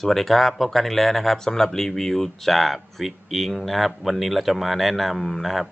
สวัสดีครับพบกันอีกแล้วนะครับสำหรับรีวิวจาก f i กอิงนะครับ วันนี้เราจะมาแนะนำนะครับ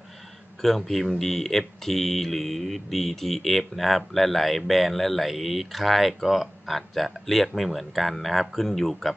เครื่องพิมพ์ DFT หรือ DTF นะครับและหลายแบรนด์และหลายค่ายก็อาจจะเรียกไม่เหมือนกันนะครับ ขึ้นอยู่กับ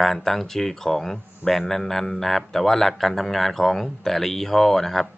การตั้งชื่อของแบรนด์นั้นๆนะครับ แต่ว่าหลักการทำงานของแต่ละยี่ห้อนะครับ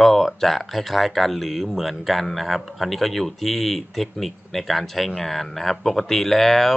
ก็จะคล้ายๆกันหรือเหมือนกันนะครับ คราวนี้ก็อยู่ที่เทคนิคในการใช้งานนะครับ ปกติแล้ว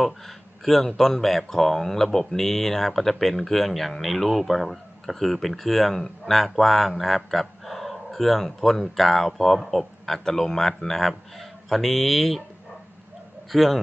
รื่องต้นแบบของระบบนี้นะครับ ก็จะเป็นเครื่องอย่างในรูปนะครับก็คือเป็นเครื่องหน้ากว้างนะครับ กับเครื่องพ่นกาวพร้อมอบอัตโนมัตินะครับ คราวนี้เครื่อง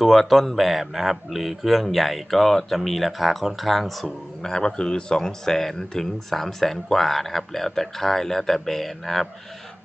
ตัวต้นแบบนะครับ หรือเครื่องใหญ่ก็จะมีราคาค่อนข้างสูงนะครับ ก็คือ 2 0 0 0 0 0ถึง3 0 0 0 0 0 กว่านะครับ แล้วแต่ค่ายแล้วแต่แบรนด์นะครับ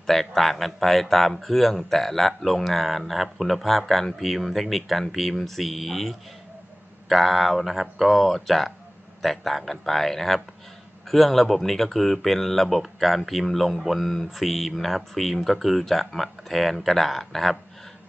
แตกต่างกันไปตามเครื่องแต่ละโรงงานนะครับ คุณภาพการพิมพ์ เทคนิคการพิมพ์สีกาวนะครับ ก็จะแตกต่างกันไปนะครับ เครื่องระบบนี้ก็คือเป็นระบบการพิมพ์ลงบนฟิล์มนะครับ ฟิล์มก็คือจะมาแทนกระดาษนะครับ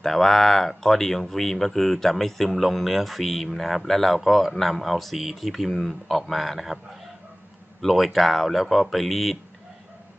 แต่ว่าข้อดีของฟิล์มก็คือจะไม่ซึมลงเนื้อฟิล์มนะครับ และเราก็นำเอาสีที่พิมพ์ออกมานะครับโรยกาวแล้วก็ไปรีด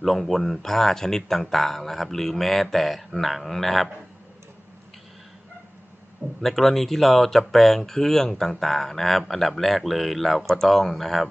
ลงบนผ้าชนิดต่างๆนะครับ หรือแม้แต่หนังนะครับ ในกรณีที่เราจะแปลงเครื่องต่างๆนะครับ อันดับแรกเลยเราก็ต้องนะครับ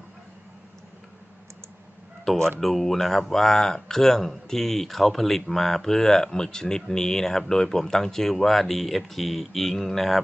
ตรวจดูนะครับว่าเครื่องที่เขาผลิตมาเพื่อหมึกชนิดนี้นะครับ โดยผมตั้งชื่อว่า DFT Ink นะครับ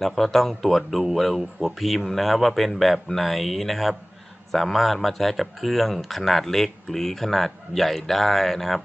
แล้วก็ต้องตรวจดูหัวพิมพ์นะครับว่าเป็นแบบไหนนะครับ สามารถมาใช้กับเครื่องขนาดเล็กหรือขนาดใหญ่ได้นะครับ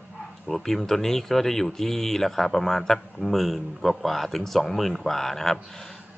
หัวพิมพ์ตัวนี้ก็จะอยู่ที่ราคาประมาณสักหมื่นกว่าๆถึง 20,000 กว่านะครับ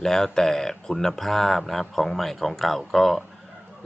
แล้วแต่คุณภาพนะครับของใหม่ของเก่าก็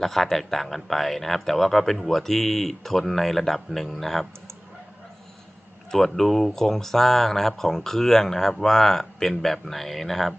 ราคาแตกต่างกันไปนะครับ แต่ว่าก็เป็นหัวที่ทนในระดับหนึ่งนะครับ ตรวจดูโครงสร้างนะครับของเครื่องนะครับว่าเป็นแบบไหนนะครับ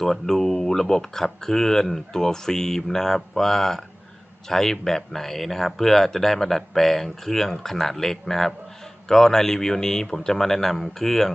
ตรวจดูระบบขับเคลื่อนตัวฟิล์มนะครับว่าใช้แบบไหนนะครับ เพื่อจะได้มาดัดแปลงเครื่องขนาดเล็กนะครับ ก็ในรีวิวนี้ผมจะมาแนะนำเครื่อง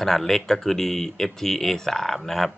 ขนาดเล็กก็คือ DFT A3 นะครับ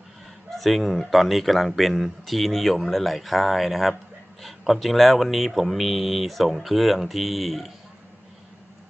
ซึ่งตอนนี้กำลังเป็นที่นิยมและหลายค่ายนะครับ ความจริงแล้ววันนี้ผมมีส่งเครื่องที่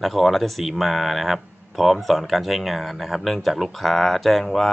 นครราชสีมานะครับ พร้อมสอนการใช้งานนะครับ เนื่องจากลูกค้าแจ้งว่า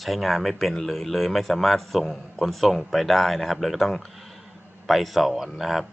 ใช้งานไม่เป็นเลยเลยไม่สามารถส่งขนส่งไปได้นะครับ เลยก็ต้องไปสอนนะครับ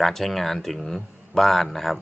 การใช้งานถึงบ้านนะครับ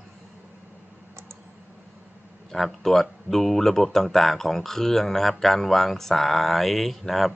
นะครับตรวจดูระบบต่างๆของเครื่องนะครับ การวางสายนะครับ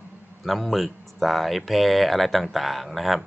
น้ำหมึกสายแพรอะไรต่างๆนะครับ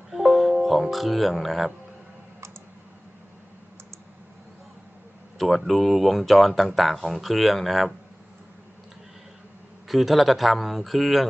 ของเครื่องนะครับ ตรวจดูวงจรต่างๆของเครื่องนะครับ คือถ้าเราจะทำเครื่อง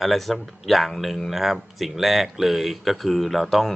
อะไรสักอย่างหนึ่งนะครับ สิ่งแรกเลยก็คือเราต้อง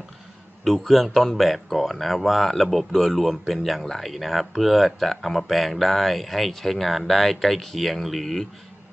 ดูเครื่องต้นแบบก่อนนะครับว่าระบบโดยรวมเป็นอย่างไรนะครับ เพื่อจะเอามาแปลงได้ให้ใช้งานได้ใกล้เคียงหรือ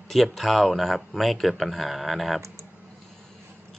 เทียบเท่านะครับ ไม่เกิดปัญหานะครับ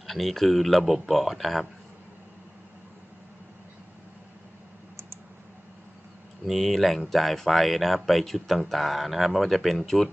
อันนี้คือระบบบอร์ดนะครับ นี้แหล่งจ่ายไฟนะครับไปชุดต่างๆนะครับ ไม่ว่าจะเป็นชุด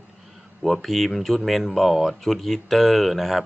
หัวพิมพ์ ชุดเมนบอร์ด ชุดฮีเตอร์นะครับ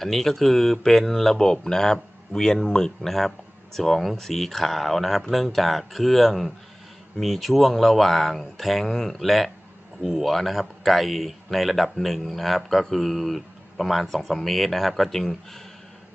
อันนี้ก็คือเป็นระบบนะครับเวียนหมึกนะครับของสีขาวนะครับ เนื่องจากเครื่องมีช่วงระหว่างแท้งและหัวนะครับไกลในระดับหนึ่งนะครับ ก็คือประมาณ2-3เมตรนะครับ ก็จึง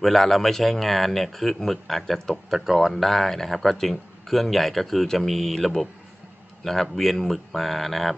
เวลาเราไม่ใช้งานเนี่ยคือหมึกอาจจะตกตะกอนได้นะครับ ก็จึงเครื่องใหญ่ก็คือจะมีระบบ นะครับ เวียนหมึกมานะครับ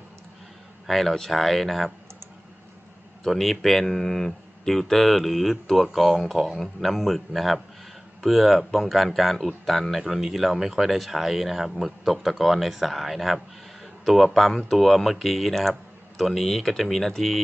ให้เราใช้นะครับ ตัวนี้เป็นดิวเตอร์หรือตัวกรองของน้ำหมึกนะครับ เพื่อป้องกันการอุดตันในกรณีที่เราไม่ค่อยได้ใช้นะครับ หมึกตกตะกอนในสายนะครับ ตัวปั๊มตัวเมื่อกี้นะครับ ตัวนี้ก็จะมีหน้าที่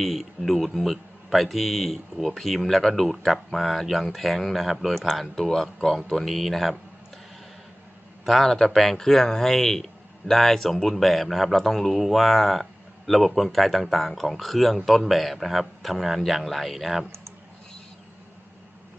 ดูดหมึกไปที่หัวพิมพ์ แล้วก็ดูดกลับมายังแท้งนะครับ โดยผ่านตัวกรองตัวนี้นะครับ ถ้าเราจะแปลงเครื่องให้ ได้สมบูรณ์แบบนะครับ เราต้องรู้ว่าระบบกลไกต่างๆ ของเครื่องต้นแบบนะครับทำงานอย่างไรนะครับ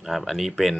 นะครับ อันนี้เป็น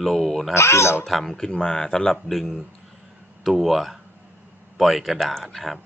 โลนะครับที่เราทำขึ้นมาสำหรับดึงตัวปล่อยกระดาษนะครับ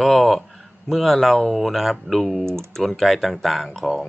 ก็เมื่อเรานะครับดูกลไกต่างๆของ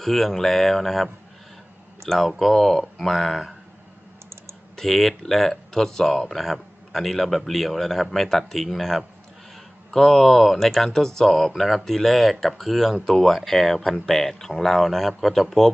เครื่องแล้วนะครับ เราก็มา เทสและทดสอบนะครับ อันนี้เราแบบเรียวแล้วนะครับ ไม่ตัดทิ้งนะครับ ก็ในการทดสอบนะครับทีแรกกับเครื่องตัว L 1 8 0 0ของเรานะครับ ก็จะพบ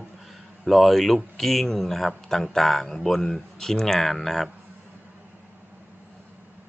รอยลูกกิ้งนะครับต่างๆบนชิ้นงานนะครับ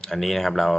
อันนี้นะครับเรา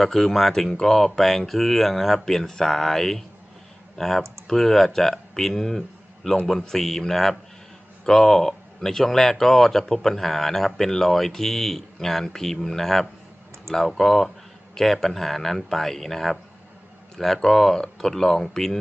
ก็คือมาถึงก็แปลงเครื่องนะครับ เปลี่ยนสายนะครับ เพื่อจะพิมพ์ลงบนฟิล์มนะครับ ก็ ในช่วงแรกก็จะพบปัญหานะครับ เป็นรอยที่งานพิมพ์นะครับ เราก็แก้ปัญหานั้นไปนะครับ แล้วก็ทดลองปริ้น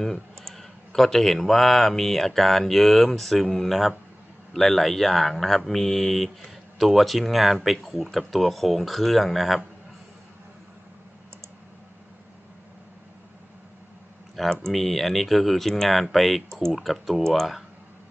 ก็จะเห็นว่ามีอาการเยิ้มซึมนะครับ หลาย ๆ อย่างนะครับ มีตัวชิ้นงานไปขูดกับตัวโครงเครื่องนะครับนะครับ มีอันนี้ก็คือชิ้นงานไปขูดกับตัว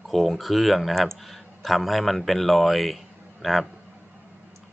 โครงเครื่องนะครับ ทำให้มันเป็นรอยนะครับ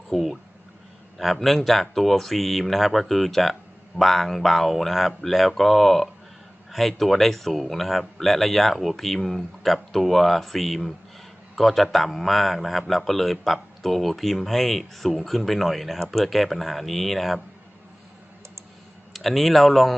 ขูดนะครับ เนื่องจากตัวฟิล์มนะครับก็คือจะบางเบานะครับ แล้วก็ให้ตัวได้สูงนะครับ และระยะหัวพิมพ์กับตัวฟิล์มก็จะต่ำมากนะครับ เราก็เลยปรับตัวหัวพิมพ์ให้สูงขึ้นไปหน่อยนะครับ เพื่อแก้ปัญหานี้นะครับ อันนี้เราลอง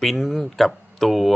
ปริ้นกับตัว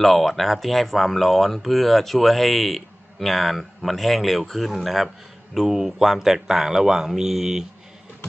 หลอดนะครับที่ให้ความร้อนเพื่อช่วยให้งานมันแห้งเร็วขึ้นนะครับ ดูความแตกต่างระหว่างมี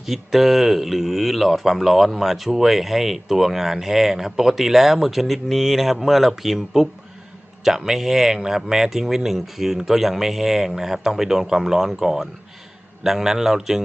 ฮีตเตอร์หรือหลอดความร้อนมาช่วยให้ตัวงานแห้งนะครับ ปกติแล้วหมึกชนิดนี้นะครับ เมื่อเราพิมพ์ปุ๊บจะไม่แห้งนะครับ แม้ทิ้งไว้หนึ่งคืนก็ยังไม่แห้งนะครับ ต้องไปโดนความร้อนก่อน ดังนั้นเราจึง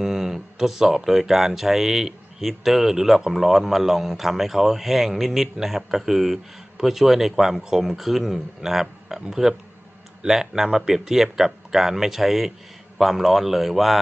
ทดสอบโดยการใช้ฮีตเตอร์หรือหลอดความร้อนมาลองทำให้เขาแห้งนิดๆนะครับ ก็คือ เพื่อช่วยในความคมขึ้นนะครับเพื่อและนำมาเปรียบเทียบกับการไม่ใช้ความร้อนเลยว่า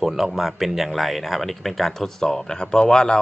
ผลออกมาเป็นอย่างไรนะครับ อันนี้ก็เป็นการทดสอบนะครับ เพราะว่าเรา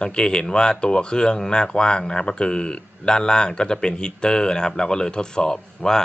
สังเกตเห็นว่าตัวเครื่องหน้ากว้างนะครับ ก็คือด้านล่างก็จะเป็นฮีเตอร์นะครับ เราก็เลยทดสอบว่า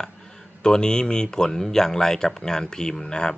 ตัวนี้มีผลอย่างไรกับงานพิมพ์นะครับ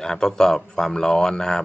นะครับทดสอบความร้อนนะครับ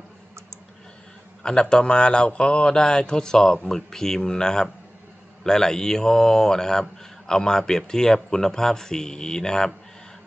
อันดับต่อมาเราก็ได้ทดสอบหมึกพิมพ์นะครับ หลาย ๆ ยี่ห้อนะครับ เอามาเปรียบเทียบคุณภาพสีนะครับ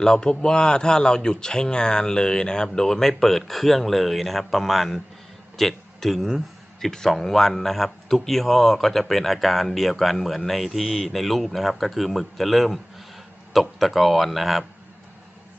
เราพบว่าถ้าเราหยุดใช้งานเลยนะครับ โดยไม่เปิดเครื่องเลยนะครับ ประมาณ7ถึง12 วันนะครับ ทุกยี่ห้อก็จะเป็นอาการเดียวกันเหมือนในที่ในรูปนะครับ ก็คือหมึกจะเริ่มตกตะกอนนะครับ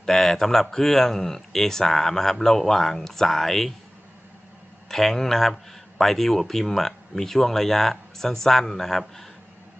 แต่สำหรับเครื่อง A3 นะครับ ระหว่างสาย แท้งนะครับ ไปที่หัวพิมพ์อะมีช่วงระยะสั้น ๆนะครับ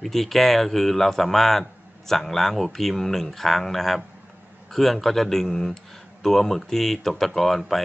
วิธีแก้ก็คือเราสามารถสั่งล้างหัวพิมพ์หนึ่งครั้งนะครับ เครื่องก็จะดึงตัวหมึกที่ตกตะกอนไป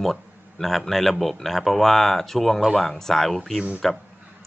หมดนะครับในระบบนะครับ เพราะว่าช่วงระหว่างสายหัวพิมพ์กับ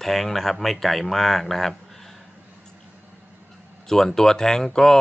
แท้งนะครับ ไม่ไกลมากนะครับ ส่วนตัวแท้งก็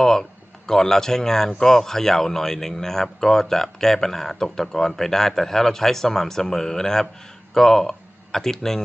ก่อนเราใช้งานก็เขย่าหน่อยหนึ่งนะครับ ก็จะแก้ปัญหาตกตะกอนไปได้ แต่ถ้าเราใช้สม่ำเสมอนะครับ ก็อาทิตย์หนึ่ง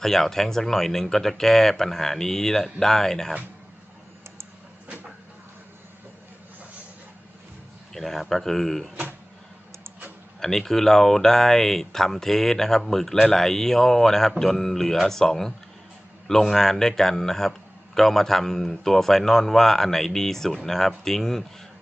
เขย่าแท้งสักหน่อยหนึ่งก็จะแก้ปัญหานี้ได้นะครับนี่นะครับก็คือ อันนี้คือเราได้ทำเทสนะครับหมึกหลาย ๆ ยี่ห้อนะครับ จนเหลือ 2 โรงงานด้วยกันนะครับ ก็มาทำตัวไฟนอลว่าอันไหนดีสุดนะครับ ทิ้ง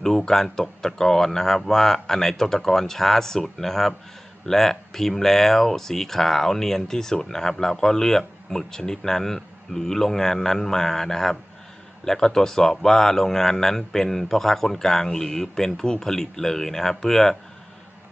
ดูการตกตะกอนนะครับ ว่าอันไหนตกตะกอนช้าสุดนะครับ และพิมพ์แล้วสีขาวเนียนที่สุดนะครับ เราก็เลือกหมึกชนิดนั้น หรือโรงงานนั้นมานะครับ และก็ตรวจสอบว่าโรงงานนั้นเป็นพ่อค้าคนกลางหรือเป็นผู้ผลิตเลยนะครับ เพื่อ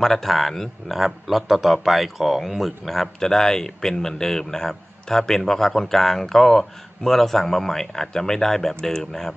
มาตรฐานนะครับล็อตต่อๆไปของหมึกนะครับ จะได้เป็นเหมือนเดิมนะครับ ถ้าเป็นพ่อค้าคนกลางก็เมื่อเราสั่งมาใหม่อาจจะไม่ได้แบบเดิมนะครับ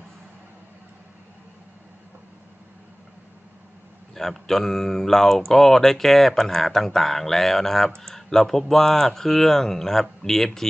นะครับจนเราก็ได้แก้ปัญหาต่างๆแล้วนะครับ เราพบว่าเครื่องนะครับ DFT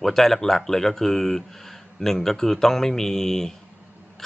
หัวใจหลักๆ เลยก็คือ1ก็คือต้องไม่มี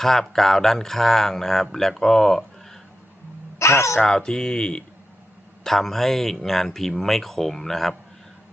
คาบกาวด้านข้างนะครับ แล้วก็คาบกาวที่ทำให้งานพิมพ์ไม่คมนะครับ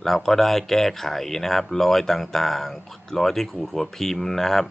เราก็ได้แก้ไขนะครับ รอยต่างๆ รอยที่ขูดหัวพิมพ์นะครับ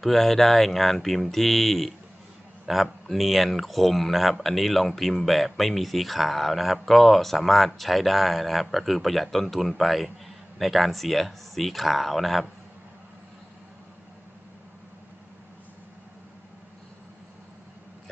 เพื่อให้ได้งานพิมพ์ที่นะครับเนียนคมนะครับ อันนี้ลองพิมพ์แบบไม่มีสีขาวนะครับ ก็สามารถใช้ได้นะครับ ก็คือประหยัดต้นทุนไปในการเสียสีขาวนะครับ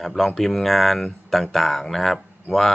ครับลองพิมพ์งานต่างๆนะครับว่า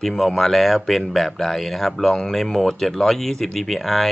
พิมพ์ออกมาแล้วเป็นแบบใดนะครับ ลองในโหมด 720 dpi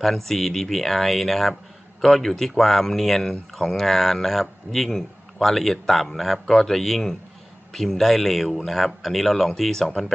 1004 dpi นะครับ ก็อยู่ที่ความเนียนของงานนะครับ ยิ่งความละเอียดต่ำนะครับ ก็จะยิ่งพิมพ์ได้เร็วนะครับ อันนี้เราลองที่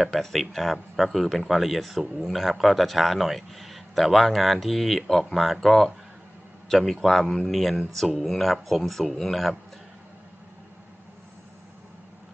2880 นะครับ ก็คือเป็นความละเอียดสูงนะครับ ก็จะช้าหน่อย แต่ว่างานที่ออกมาก็จะมีความเนียนสูงนะครับ คมสูงนะครับ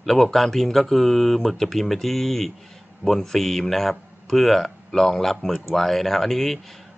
ระบบการพิมพ์ก็คือหมึกจะพิมพ์ไปที่บนฟิล์มนะครับ เพื่อรองรับหมึกไว้นะครับ อันนี้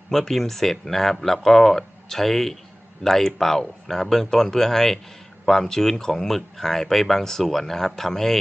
เมื่อพิมพ์เสร็จนะครับเราก็ใช้ไดเป่านะครับ เบื้องต้นเพื่อให้ความชื้นของหมึกหายไปบางส่วนนะครับทำให้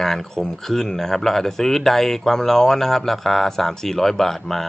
งานคมขึ้นนะครับ เราอาจจะซื้อไดความร้อนนะครับ ราคา 3-400 บาทมา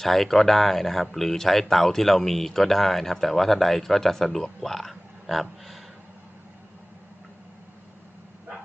ใช้ก็ได้นะครับ หรือใช้เตาที่เรามีก็ได้นะครับ แต่ว่าถ้าไดก็จะสะดวกกว่านะครับ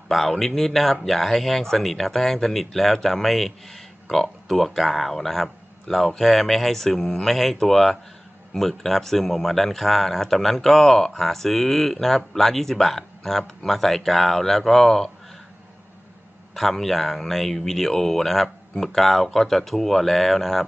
เป่านิดๆนะครับ อย่าให้แห้งสนิทนะครับถ้าแห้งสนิทแล้วจะไม่เกาะตัวกาวนะครับ เราแค่ไม่ให้ซึมไม่ให้ตัวหมึกนะครับ ซึมออกมาด้านข้างนะครับจากนั้นก็หาซื้อนะครับร้าน 20 บาทนะครับ มาใส่กาวแล้วก็ทำอย่างในวิดีโอนะครับหมึกกาวก็จะทั่วแล้วนะครับ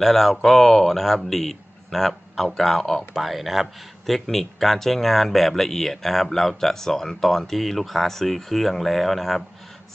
และเราก็นะครับดีดนะครับ เอากาวออกไปนะครับ เทคนิคการใช้งานแบบละเอียดนะครับ เราจะสอนตอนที่ลูกค้าซื้อเครื่องแล้วนะครับ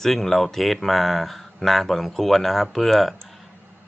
ซึ่งเราเทสมานานพอสมควรนะครับ เพื่อ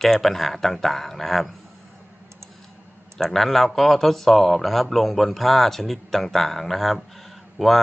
แก้ปัญหาต่างๆนะครับ จากนั้นเราก็ทดสอบนะครับ ลงบนผ้าชนิดต่างๆนะครับ ว่า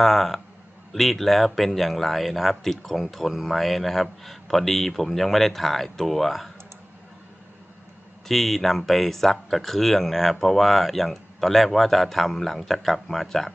รีดแล้วเป็นอย่างไรนะครับ ติดคงทนไหมนะครับ พอดีผมยังไม่ได้ถ่ายตัว ที่นำไปซักกับเครื่องนะครับ เพราะว่าอย่างตอนแรกว่าจะทำหลังจากกลับมาจาก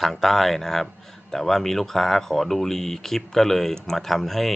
ทางใต้นะครับ แต่ว่ามีลูกค้าขอดูรีคลิปก็เลยมาทำให้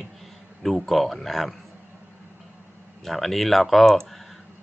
ดูก่อนนะครับนะครับ อันนี้เราก็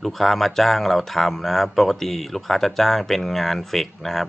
ลูกค้ามาจ้างเราทำนะครับ ปกติลูกค้าจะจ้างเป็นงานเฟกนะครับ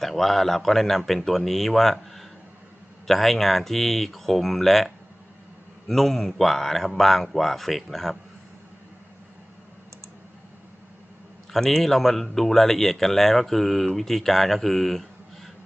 แต่ว่าเราก็แนะนำเป็นตัวนี้ว่าจะให้งานที่คมและนุ่มกว่านะครับ บางกว่าเฟกนะครับ คราวนี้เรามาดูรายละเอียดกันแล้วก็คือวิธีการก็คือ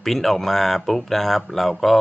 ปริ้นออกมาปุ๊บนะครับ เราก็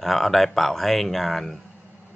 นะครับเอาไดร์เป่าให้งาน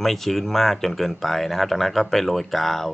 ไม่ชื้นมากจนเกินไปนะครับ จากนั้นก็ไปโรยกาว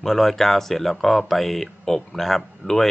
เมื่อโรยกาวเสร็จแล้วก็ไปอบนะครับ ด้วย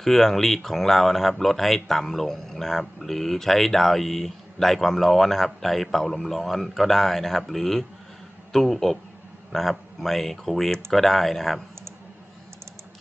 เครื่องรีดของเรานะครับ ลดให้ต่ำลงนะครับ หรือใช้ไดไดความร้อนนะครับ ไดเป่าลมร้อนก็ได้นะครับ หรือตู้อบนะครับไมโครเวฟก็ได้นะครับ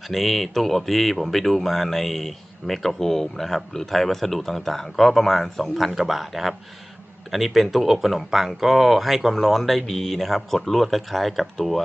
อันนี้ตู้อบที่ผมไปดูมาในเมกะโฮมนะครับ หรือไทยวัสดุต่างๆ ก็ประมาณ 2,000กว่าบาทนะครับ อันนี้เป็นตู้อบขนมปังก็ให้ความร้อนได้ดีนะครับ ขดลวดคล้ายๆ กับตัว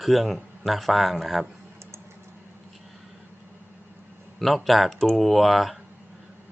เครื่องหน้าฟางนะครับ นอกจากตัว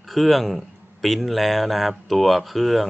เครื่องปริ้นแล้วนะครับ ตัวเครื่อง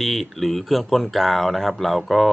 รีดหรือเครื่องพ่นกาวนะครับ เราก็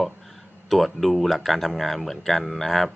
ตรวจดูหลักการทำงานเหมือนกันนะครับ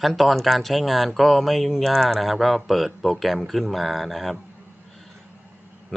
ขั้นตอนการใช้งานก็ไม่ยุ่งยากนะครับ ก็เปิดโปรแกรมขึ้นมานะครับ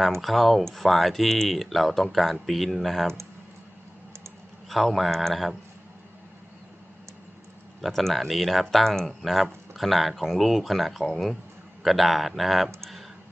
นำเข้าไฟล์ที่เราต้องการปริ้นนะครับ เข้ามานะครับ ลักษณะนี้นะครับตั้งนะครับขนาดของรูปขนาดของกระดาษนะครับ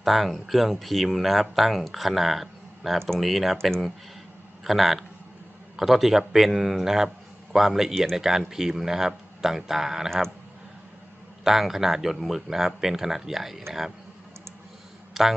ตั้งเครื่องพิมพ์นะครับ ตั้งขนาดนะครับ ตรงนี้นะครับเป็นขนาด อโทษทีครับเป็นนะครับความละเอียดในการพิมพ์นะครับต่างๆนะครับ ตั้งขนาดหยดหมึกนะครับ เป็นขนาดใหญ่นะครับ ตั้ง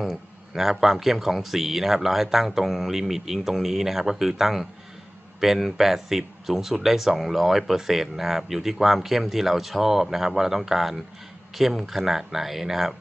นะครับความเข้มของสีนะครับ เราให้ตั้งตรงลิมิตอิงตรงนี้นะครับ ก็คือตั้งเป็น 80 สูงสุดได้ 200เปอร์เซ็นต์นะครับ อยู่ที่ความเข้มที่เราชอบนะครับ ว่าเราต้องการเข้มขนาดไหนนะครับ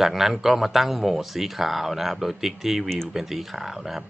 จากนั้นก็มาตั้งโหมดสีขาวนะครับ โดยติ๊กที่วิวเป็นสีขาวนะครับ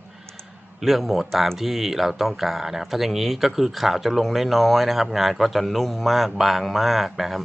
เลือกโหมดตามที่เราต้องการนะครับ ถ้าอย่างนี้ก็คือขาวจะลงน้อยๆนะครับ งานก็จะนุ่มมากบางมากนะครับ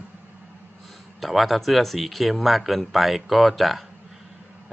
แต่ว่าถ้าเสื้อสีเข้มมากเกินไปก็จะ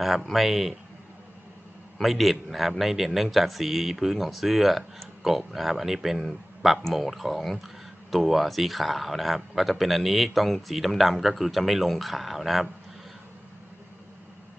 นะครับไม่ไม่เด่นนะครับไม่เด่นเนื่องจากสีพื้นของเสื้อกบนะครับ อันนี้เป็นปรับโหมดของตัวสีขาวนะครับ ก็จะเป็นอันนี้ตรงสีดำๆก็คือจะไม่ลงขาวนะครับ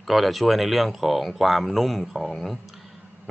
ก็จะช่วยในเรื่องของความนุ่มของ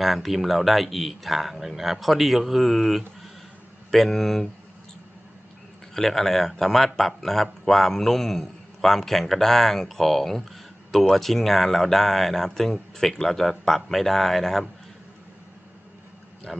งานพิมพ์เราได้อีกทางหนึ่งนะครับ ข้อดีก็คือเป็นเขาเรียกอะไรอะสามารถปรับนะครับ ความนุ่มความแข็งกระด้างของตัวชิ้นงานเราได้นะครับ ซึ่งเฟกเราจะปรับไม่ได้นะครับ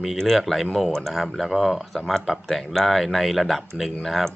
มีเลือกหลายโหมดนะครับ แล้วก็สามารถปรับแต่งได้ในระดับหนึ่งนะครับ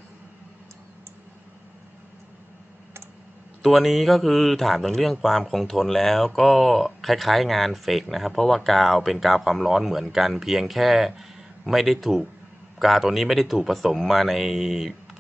ตัวนี้ก็คือถามถึงเรื่องความคงทนแล้วก็คล้ายๆงานเฟกนะครับ เพราะว่ากาวเป็นกาวความร้อนเหมือนกัน เพียงแค่ไม่ได้ถูกกาวตัวนี้ไม่ได้ถูกผสมมาใน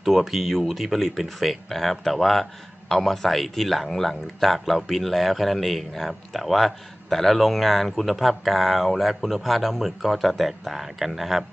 ตัว PU ที่ผลิตเป็นเฟกนะครับ แต่ว่าเอามาใส่ที่หลังหลังจากเราปิ้นแล้วแค่นั้นเองนะครับ แต่ว่าแต่ละโรงงานคุณภาพกาวและคุณภาพน้ำหมึกก็จะแตกต่างกันนะครับ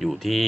อยู่ที่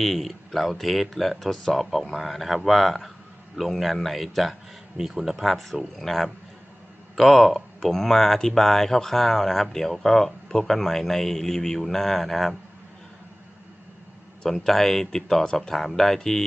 เราเทสและทดสอบออกมานะครับว่าโรงงานไหนจะ มีคุณภาพสูงนะครับ ก็ผมมาอธิบายคร่าวๆนะครับ เดี๋ยวก็พบกันใหม่ในรีวิวหน้านะครับ สนใจติดต่อสอบถามได้ที่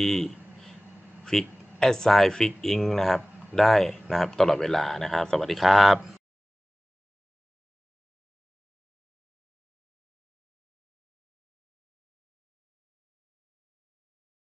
ฟิกแอดไซฟิกอิงนะครับ ได้นะครับตลอดเวลานะครับ สวัสดีครับ